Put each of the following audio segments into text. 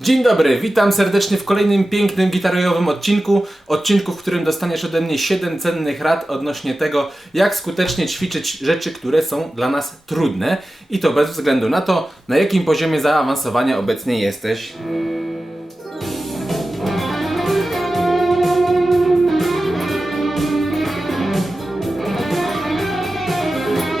Dzień dobry, witam serdecznie w kolejnym pięknym gitarojowym odcinku. Odcinku, w którym dostaniesz ode mnie 7 cennych rad odnośnie tego, jak skutecznie ćwiczyć rzeczy, które są dla nas trudne. I to bez względu na to, na jakim poziomie zaawansowania obecnie jesteś.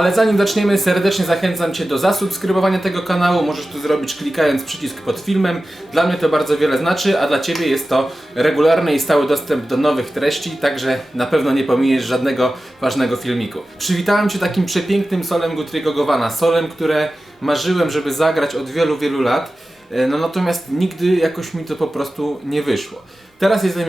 Ale zanim zaczniemy, serdecznie zachęcam Cię do zasubskrybowania tego kanału. Możesz to zrobić klikając przycisk pod filmem. Dla mnie to bardzo wiele znaczy, a dla Ciebie jest to regularny i stały dostęp do nowych treści, także na pewno nie pominiesz żadnego ważnego filmiku. Przywitałem Cię takim przepięknym solem Guthriego Gowana. Solem, które marzyłem, żeby zagrać od wielu, wielu lat. E, No natomiast nigdy jakoś mi to po prostu nie wyszło. Teraz jestem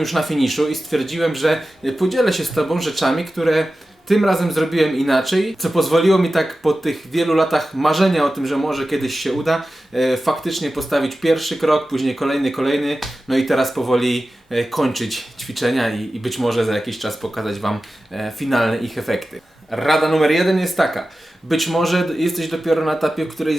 już na finiszu i stwierdziłem, że podzielę się z Tobą rzeczami, które tym razem zrobiłem inaczej, co pozwoliło mi tak po tych wielu latach marzenia o tym, że może kiedyś się uda, e, faktycznie postawić pierwszy krok, później kolejny, kolejny, no i teraz powoli e, kończyć ćwiczenia i, i być może za jakiś czas pokazać Wam e, finalne ich efekty. Rada numer jeden jest taka. Być może jesteś dopiero na etapie, w której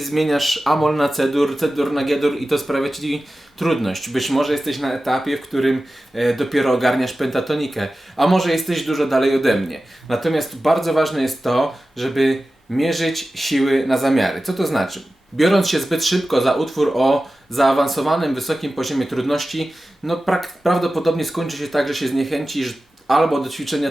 zmieniasz amol na cedur, cedur na gedur i to sprawia Ci trudność. Być może jesteś na etapie, w którym e, dopiero ogarniasz pentatonikę, a może jesteś dużo dalej ode mnie. Natomiast bardzo ważne jest to, żeby mierzyć siły na zamiary. Co to znaczy? Biorąc się zbyt szybko za utwór o zaawansowanym, wysokim poziomie trudności, no prawdopodobnie skończy się tak, że się zniechęcisz albo do ćwiczenia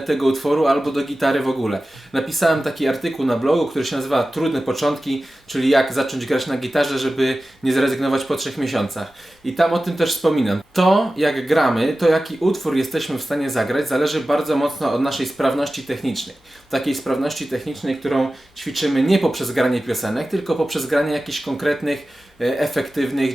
tego utworu, albo do gitary w ogóle. Napisałem taki artykuł na blogu, który się nazywa Trudne początki, czyli jak zacząć grać na gitarze, żeby nie zrezygnować po trzech miesiącach. I tam o tym też wspominam. To, jak gramy, to jaki utwór jesteśmy w stanie zagrać, zależy bardzo mocno od naszej sprawności technicznej. Takiej sprawności technicznej, którą ćwiczymy nie poprzez granie piosenek, tylko poprzez granie jakichś konkretnych, e, efektywnych,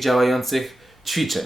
działających ćwiczeń.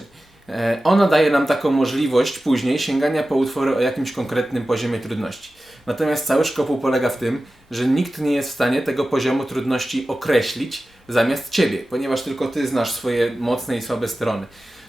E, Ona daje nam taką możliwość później sięgania po utwory o jakimś konkretnym poziomie trudności. Natomiast cały szkopuł polega w tym, że nikt nie jest w stanie tego poziomu trudności określić zamiast Ciebie, ponieważ tylko Ty znasz swoje mocne i słabe strony.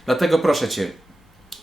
Dlatego proszę Cię,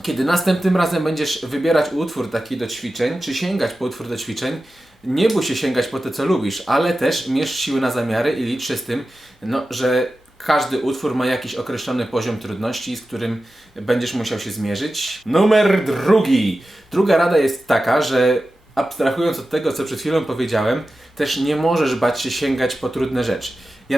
kiedy następnym razem będziesz wybierać utwór taki do ćwiczeń, czy sięgać po utwór do ćwiczeń, nie bój się sięgać po to, co lubisz, ale też mierz siły na zamiary i licz się z tym, no, że każdy utwór ma jakiś określony poziom trudności, z którym będziesz musiał się zmierzyć. Numer drugi. Druga rada jest taka, że abstrahując od tego, co przed chwilą powiedziałem, też nie możesz bać się sięgać po trudne rzeczy. Ja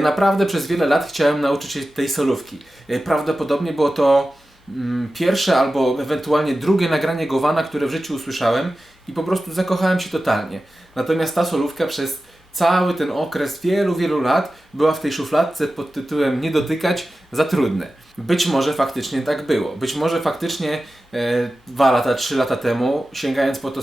naprawdę przez wiele lat chciałem nauczyć się tej solówki. E, Prawdopodobnie było to mm, pierwsze albo ewentualnie drugie nagranie Gowana, które w życiu usłyszałem i po prostu zakochałem się totalnie. Natomiast ta solówka przez cały ten okres wielu, wielu lat była w tej szufladce pod tytułem nie dotykać, za trudne. Być może faktycznie tak było. Być może faktycznie e, dwa lata, trzy lata temu, sięgając po to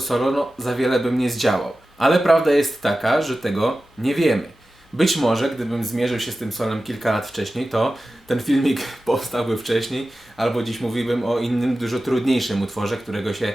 solo, no za wiele bym nie zdziałał. Ale prawda jest taka, że tego nie wiemy. Być może, gdybym zmierzył się z tym solem kilka lat wcześniej, to ten filmik powstałby wcześniej, albo dziś mówiłbym o innym, dużo trudniejszym utworze, którego się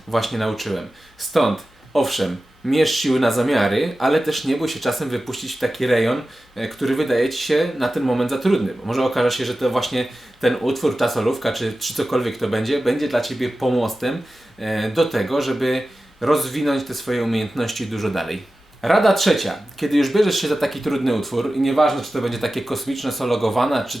właśnie nauczyłem. Stąd, owszem, mierz siły na zamiary, ale też nie bój się czasem wypuścić w taki rejon, e, który wydaje Ci się na ten moment za trudny. Bo może okaże się, że to właśnie ten utwór, ta solówka, czy, czy cokolwiek to będzie, będzie dla Ciebie pomostem e, do tego, żeby rozwinąć te swoje umiejętności dużo dalej. Rada trzecia. Kiedy już bierzesz się za taki trudny utwór i nieważne, czy to będzie takie kosmiczne sologowane, czy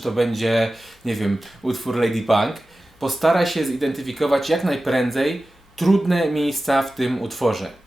to będzie, nie wiem, utwór Lady Punk, postaraj się zidentyfikować jak najprędzej trudne miejsca w tym utworze.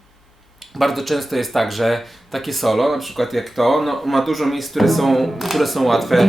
Bardzo często jest tak, że takie solo, na przykład jak to, no, ma dużo miejsc, które są, które są łatwe.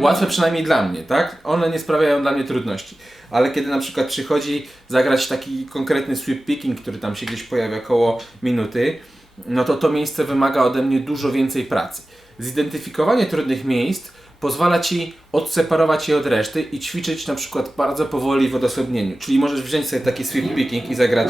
Łatwe przynajmniej dla mnie, tak? One nie sprawiają dla mnie trudności. Ale kiedy na przykład przychodzi zagrać taki konkretny sweep picking, który tam się gdzieś pojawia około minuty, no to to miejsce wymaga ode mnie dużo więcej pracy. Zidentyfikowanie trudnych miejsc pozwala Ci odseparować je od reszty i ćwiczyć na przykład bardzo powoli w odosobnieniu. Czyli możesz wziąć sobie taki sweep picking i zagrać.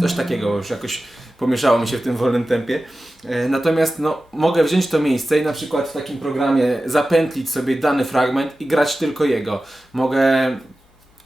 Coś takiego już jakoś pomieszało mi się w tym wolnym tempie. E, Natomiast no, mogę wziąć to miejsce i na przykład w takim programie zapętlić sobie dany fragment i grać tylko jego. Mogę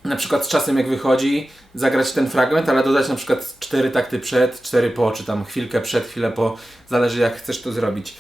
na przykład z czasem jak wychodzi zagrać ten fragment, ale dodać na przykład cztery takty przed, cztery po, czy tam chwilkę przed, chwilę po, zależy jak chcesz to zrobić.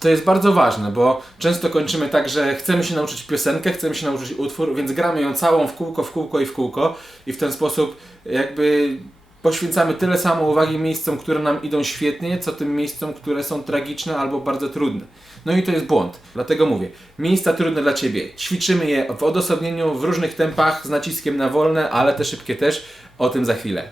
To jest bardzo ważne, bo często kończymy tak, że chcemy się nauczyć piosenkę, chcemy się nauczyć utwór, więc gramy ją całą w kółko, w kółko i w kółko i w ten sposób jakby poświęcamy tyle samo uwagi miejscom, które nam idą świetnie, co tym miejscom, które są tragiczne albo bardzo trudne. No i to jest błąd. Dlatego mówię, miejsca trudne dla Ciebie. Ćwiczymy je w odosobnieniu, w różnych tempach, z naciskiem na wolne, ale te szybkie też. O tym za chwilę.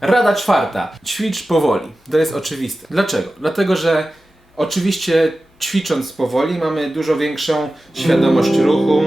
Rada czwarta. Ćwicz powoli. To jest oczywiste. Dlaczego? Dlatego, że oczywiście ćwicząc powoli mamy dużo większą świadomość ruchu.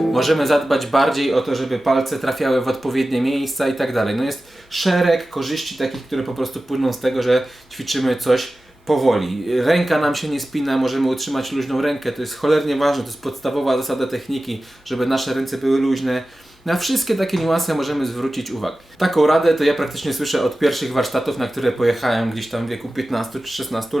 Możemy zadbać bardziej o to, żeby palce trafiały w odpowiednie miejsca i tak dalej. No jest szereg korzyści takich, które po prostu płyną z tego, że ćwiczymy coś powoli. Ręka nam się nie spina, możemy utrzymać luźną rękę. To jest cholernie ważne, to jest podstawowa zasada techniki, żeby nasze ręce były luźne. Na wszystkie takie niuanse możemy zwrócić uwagę. Taką radę to ja praktycznie słyszę od pierwszych warsztatów, na które pojechałem gdzieś tam w wieku 15 czy 16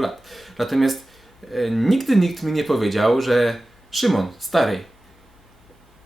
lat. Natomiast e, nigdy nikt mi nie powiedział, że Szymon, stary,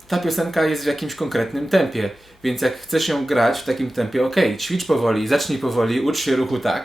ta piosenka jest w jakimś konkretnym tempie, więc jak chcesz ją grać w takim tempie, ok, ćwicz powoli, zacznij powoli, ucz się ruchu tak,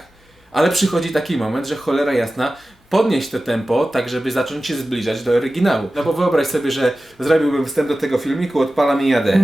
ale przychodzi taki moment, że cholera jasna, podnieść to tempo, tak żeby zacząć się zbliżać do oryginału. No bo wyobraź sobie, że zrobiłbym wstęp do tego filmiku, odpalam i jadę.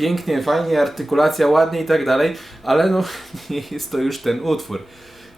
Pięknie, fajnie, artykulacja ładnie i tak dalej, ale no nie jest to już ten utwór.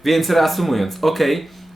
Więc reasumując, ok,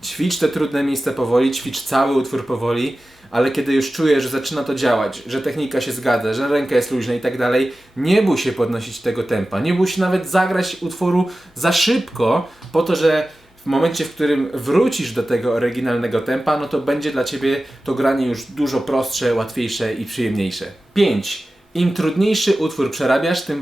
ćwicz te trudne miejsca powoli, ćwicz cały utwór powoli, ale kiedy już czujesz, że zaczyna to działać, że technika się zgadza, że ręka jest luźna i tak dalej, nie bój się podnosić tego tempa, nie bój się nawet zagrać utworu za szybko, po to, że w momencie, w którym wrócisz do tego oryginalnego tempa, no to będzie dla Ciebie to granie już dużo prostsze, łatwiejsze i przyjemniejsze. 5. Im trudniejszy utwór przerabiasz, tym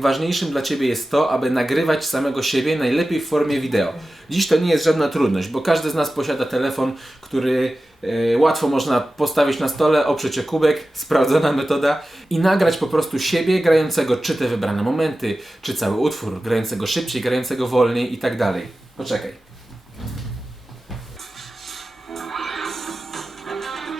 ważniejszym dla Ciebie jest to, aby nagrywać samego siebie najlepiej w formie wideo. Dziś to nie jest żadna trudność, bo każdy z nas posiada telefon, który e, łatwo można postawić na stole, oprzeć o kubek, sprawdzona metoda i nagrać po prostu siebie grającego czy te wybrane momenty, czy cały utwór, grającego szybciej, grającego wolniej i tak dalej. Poczekaj.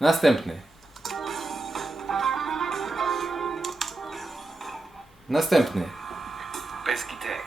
Następny. Następny. Beskitek.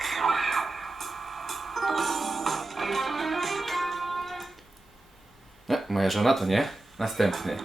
Nie, moja żona to nie. Następny.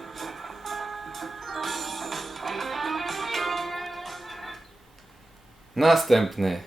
Następny.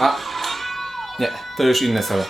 A. Nie, to już inne solo.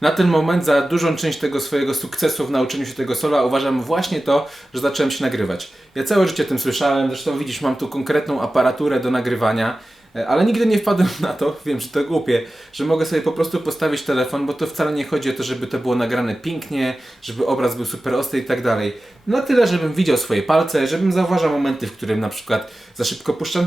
Na ten moment za dużą część tego swojego sukcesu w nauczeniu się tego sola uważam właśnie to, że zacząłem się nagrywać. Ja całe życie tym słyszałem, zresztą widzisz, mam tu konkretną aparaturę do nagrywania, e, ale nigdy nie wpadłem na to, wiem, że to głupie, że mogę sobie po prostu postawić telefon, bo to wcale nie chodzi o to, żeby to było nagrane pięknie, żeby obraz był super ostry i tak dalej. Na tyle, żebym widział swoje palce, żebym zauważał momenty, w którym na przykład za szybko puszczam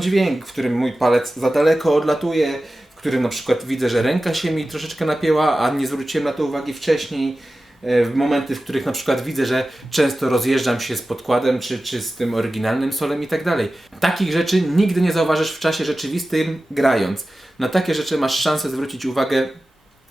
dźwięk, w którym mój palec za daleko odlatuje, którym na przykład widzę, że ręka się mi troszeczkę napięła, a nie zwróciłem na to uwagi wcześniej. E, W momenty, w których na przykład widzę, że często rozjeżdżam się z podkładem, czy, czy z tym oryginalnym solem i tak dalej. Takich rzeczy nigdy nie zauważysz w czasie rzeczywistym grając. Na takie rzeczy masz szansę zwrócić uwagę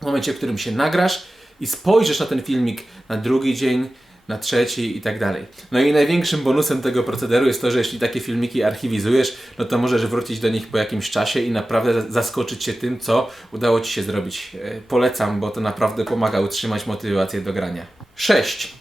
w momencie, w którym się nagrasz i spojrzysz na ten filmik na drugi dzień, na trzeci i tak dalej. No i największym bonusem tego procederu jest to, że jeśli takie filmiki archiwizujesz, no to możesz wrócić do nich po jakimś czasie i naprawdę za- zaskoczyć się tym, co udało Ci się zrobić. E, Polecam, bo to naprawdę pomaga utrzymać motywację do grania. 6.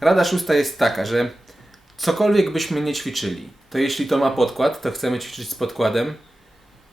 Rada szósta jest taka, że cokolwiek byśmy nie ćwiczyli, to jeśli to ma podkład, to chcemy ćwiczyć z podkładem,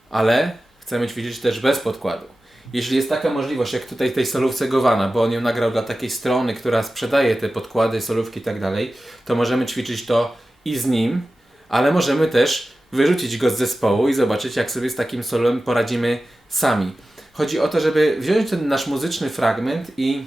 ale chcemy ćwiczyć też bez podkładu. Jeśli jest taka możliwość, jak tutaj tej solówce Gowana, bo on ją nagrał dla takiej strony, która sprzedaje te podkłady, solówki i tak dalej, to możemy ćwiczyć to i z nim, ale możemy też wyrzucić go z zespołu i zobaczyć, jak sobie z takim solem poradzimy sami. Chodzi o to, żeby wziąć ten nasz muzyczny fragment i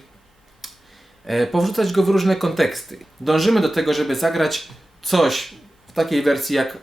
e, powrzucać go w różne konteksty. Dążymy do tego, żeby zagrać coś w takiej wersji, jak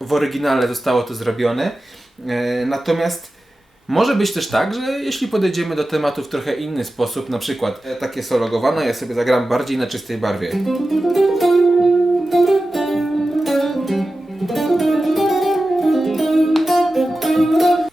w oryginale zostało to zrobione, e, natomiast Może być też tak, że jeśli podejdziemy do tematu w trochę inny sposób, na przykład e, takie sologowane, ja sobie zagram bardziej na czystej barwie.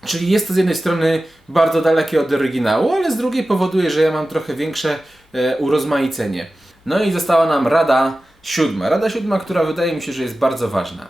Czyli jest to z jednej strony bardzo dalekie od oryginału, ale z drugiej powoduje, że ja mam trochę większe e, urozmaicenie. No i została nam rada siódma. Rada siódma, która wydaje mi się, że jest bardzo ważna.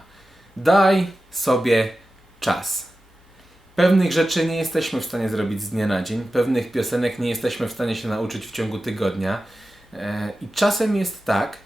Daj sobie czas. Pewnych rzeczy nie jesteśmy w stanie zrobić z dnia na dzień, pewnych piosenek nie jesteśmy w stanie się nauczyć w ciągu tygodnia. E, I czasem jest tak,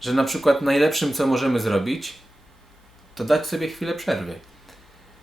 że na przykład najlepszym, co możemy zrobić, to dać sobie chwilę przerwy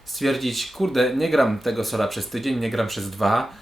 stwierdzić, kurde, nie gram tego sola przez tydzień, nie gram przez dwa,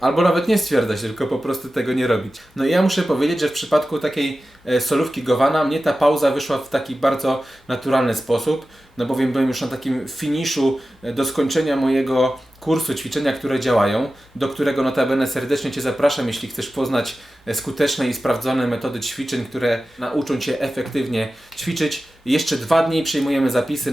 albo nawet nie stwierdzać, tylko po prostu tego nie robić. No i ja muszę powiedzieć, że w przypadku takiej e, solówki Gowana, mnie ta pauza wyszła w taki bardzo naturalny sposób, no bowiem byłem już na takim finiszu e, do skończenia mojego kursu ćwiczenia, które działają, do którego notabene serdecznie Cię zapraszam, jeśli chcesz poznać e, skuteczne i sprawdzone metody ćwiczeń, które nauczą Cię efektywnie ćwiczyć. Jeszcze dwa dni przyjmujemy zapisy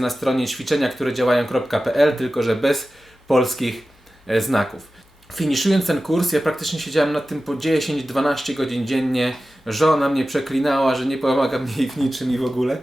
na stronie ćwiczenia, które działają.pl, tylko że bez polskich e, znaków. Finiszując ten kurs, ja praktycznie siedziałem nad tym po 10-12 godzin dziennie. Żona mnie przeklinała, że nie pomaga jej w niczym i w ogóle.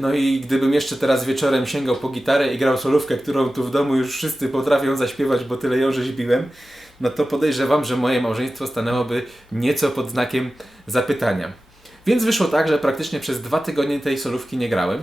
No i gdybym jeszcze teraz wieczorem sięgał po gitarę i grał solówkę, którą tu w domu już wszyscy potrafią zaśpiewać, bo tyle ją rzeźbiłem, no to podejrzewam, że moje małżeństwo stanęłoby nieco pod znakiem zapytania. Więc wyszło tak, że praktycznie przez dwa tygodnie tej solówki nie grałem.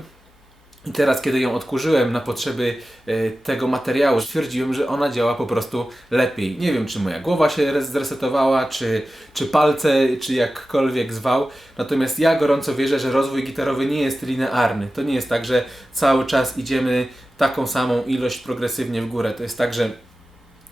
I teraz, kiedy ją odkurzyłem na potrzeby e, tego materiału, stwierdziłem, że ona działa po prostu lepiej. Nie wiem, czy moja głowa się res- zresetowała, czy, czy palce, czy jakkolwiek zwał. Natomiast ja gorąco wierzę, że rozwój gitarowy nie jest linearny. To nie jest tak, że cały czas idziemy taką samą ilość progresywnie w górę. To jest tak, że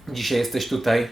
dzisiaj jesteś tutaj,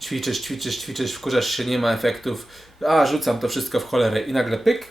ćwiczysz, ćwiczysz, ćwiczysz, wkurzasz się, nie ma efektów, a rzucam to wszystko w cholerę i nagle pyk,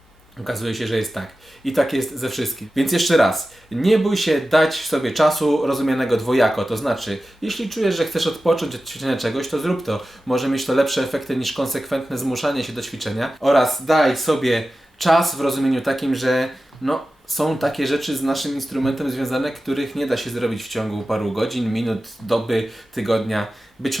Okazuje się, że jest tak. I tak jest ze wszystkim. Więc jeszcze raz, nie bój się dać sobie czasu rozumianego dwojako. To znaczy, jeśli czujesz, że chcesz odpocząć od ćwiczenia czegoś, to zrób to. Może mieć to lepsze efekty niż konsekwentne zmuszanie się do ćwiczenia. Oraz daj sobie czas w rozumieniu takim, że no, są takie rzeczy z naszym instrumentem związane, których nie da się zrobić w ciągu paru godzin, minut, doby, tygodnia. Być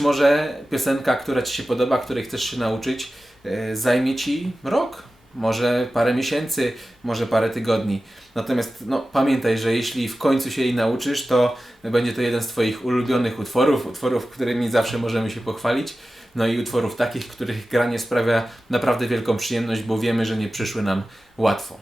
może piosenka, która Ci się podoba, której chcesz się nauczyć, e, zajmie Ci rok, może parę miesięcy, może parę tygodni. Natomiast no, pamiętaj, że jeśli w końcu się jej nauczysz, to będzie to jeden z Twoich ulubionych utworów, utworów, którymi zawsze możemy się pochwalić. No i utworów takich, których granie sprawia naprawdę wielką przyjemność, bo wiemy, że nie przyszły nam łatwo.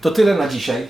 To tyle na dzisiaj.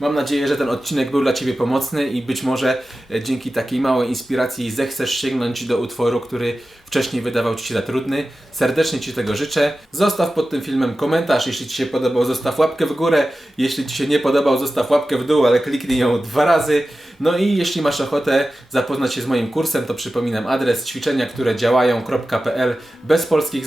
Mam nadzieję, że ten odcinek był dla Ciebie pomocny i być może e, dzięki takiej małej inspiracji zechcesz sięgnąć do utworu, który wcześniej wydawał Ci się za trudny. Serdecznie Ci tego życzę. Zostaw pod tym filmem komentarz, jeśli Ci się podobał, zostaw łapkę w górę. Jeśli Ci się nie podobał, zostaw łapkę w dół, ale kliknij ją dwa razy. No i jeśli masz ochotę zapoznać się z moim kursem, to przypominam adres ćwiczenia, które działają.pl bez polskich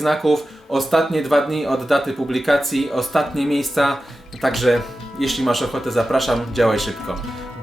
znaków. Ostatnie dwa dni od daty publikacji, ostatnie miejsca. Także jeśli masz ochotę, zapraszam, działaj szybko.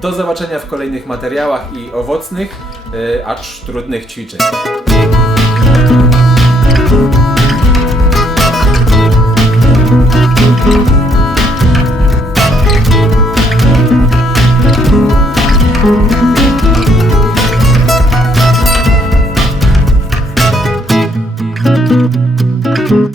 Do zobaczenia w kolejnych materiałach i owocnych, yy, acz trudnych ćwiczeń.